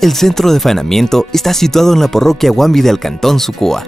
El centro de faenamiento está situado en la parroquia Wambi del Cantón Sucúa.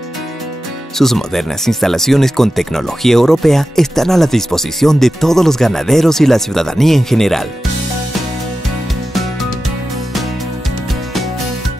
Sus modernas instalaciones con tecnología europea están a la disposición de todos los ganaderos y la ciudadanía en general.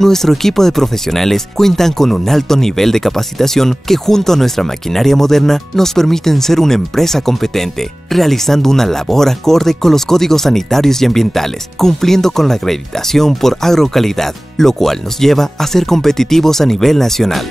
Nuestro equipo de profesionales cuentan con un alto nivel de capacitación que junto a nuestra maquinaria moderna nos permiten ser una empresa competente, realizando una labor acorde con los códigos sanitarios y ambientales, cumpliendo con la acreditación por agrocalidad, lo cual nos lleva a ser competitivos a nivel nacional.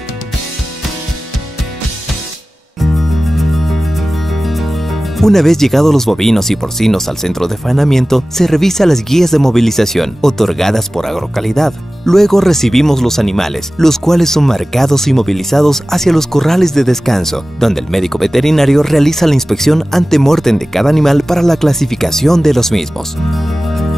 Una vez llegados los bovinos y porcinos al centro de faenamiento, se revisa las guías de movilización otorgadas por Agrocalidad. Luego recibimos los animales, los cuales son marcados y movilizados hacia los corrales de descanso, donde el médico veterinario realiza la inspección ante mortem de cada animal para la clasificación de los mismos.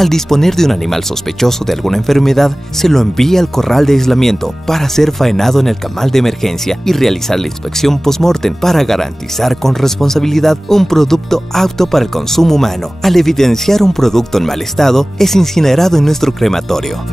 Al disponer de un animal sospechoso de alguna enfermedad, se lo envía al corral de aislamiento para ser faenado en el camal de emergencia y realizar la inspección post-mortem para garantizar con responsabilidad un producto apto para el consumo humano. Al evidenciar un producto en mal estado, es incinerado en nuestro crematorio.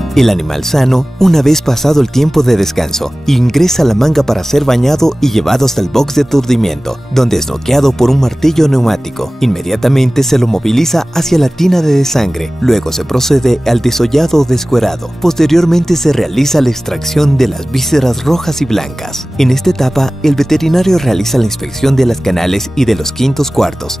El animal sano, una vez pasado el tiempo de descanso, ingresa a la manga para ser bañado y llevado hasta el box de aturdimiento, donde es noqueado por un martillo neumático. Inmediatamente se lo moviliza hacia la tina de desangre, luego se procede al desollado o descuerado. Posteriormente se realiza la extracción de las vísceras rojas y blancas. En esta etapa, el veterinario realiza la inspección de las canales y de los quintos cuartos.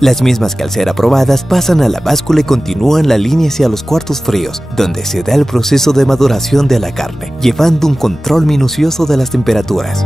Las mismas que al ser aprobadas pasan a la báscula y continúan la línea hacia los cuartos fríos, donde se da el proceso de maduración de la carne, llevando un control minucioso de las temperaturas.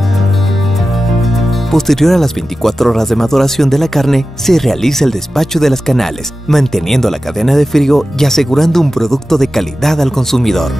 Posterior a las 24 horas de maduración de la carne, se realiza el despacho de las canales, manteniendo la cadena de frío y asegurando un producto de calidad al consumidor.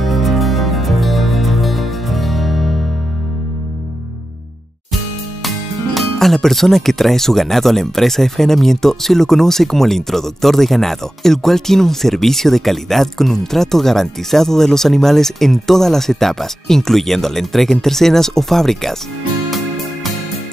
A la persona que trae su ganado a la empresa de faenamiento se lo conoce como el introductor de ganado, el cual tiene un servicio de calidad con un trato garantizado de los animales en todas las etapas, incluyendo la entrega en tercenas o fábricas.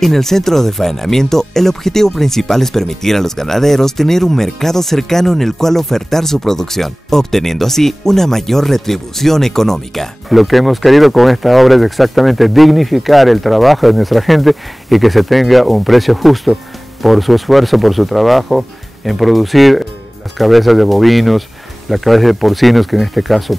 En el centro de faenamiento, el objetivo principal es permitir a los ganaderos tener un mercado cercano en el cual ofertar su producción, obteniendo así una mayor retribución económica. Lo que hemos querido con esta obra es exactamente dignificar el trabajo de nuestra gente y que se tenga un precio justo por su esfuerzo, por su trabajo en producir eh, las cabezas de bovinos, la cabeza de porcinos que en este caso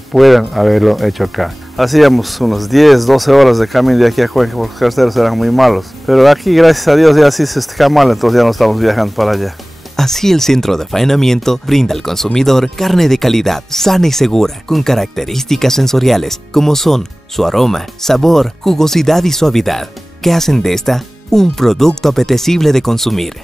puedan haberlo hecho acá. Hacíamos unos 10, 12 horas de camino de aquí a Cuenca porque los carreteros eran muy malos. Pero aquí, gracias a Dios, ya sí se está mal, entonces ya no estamos viajando para allá. Así el centro de faenamiento brinda al consumidor carne de calidad, sana y segura, con características sensoriales como son su aroma, sabor, jugosidad y suavidad, que hacen de esta un producto apetecible de consumir.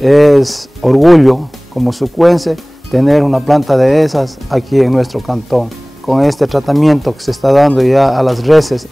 Es orgullo como sucuense tener una planta de esas aquí en nuestro cantón. Con este tratamiento que se está dando ya a las reses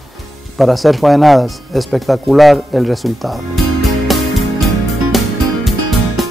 para ser faenadas, espectacular el resultado.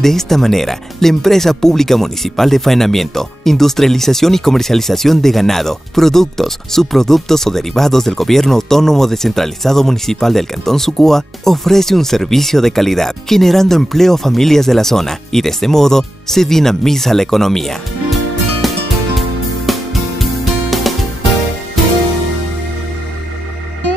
De esta manera, la empresa pública municipal de faenamiento, industrialización y comercialización de ganado, productos, subproductos o derivados del gobierno autónomo descentralizado municipal del Cantón Sucúa ofrece un servicio de calidad, generando empleo a familias de la zona y de este modo se dinamiza la economía.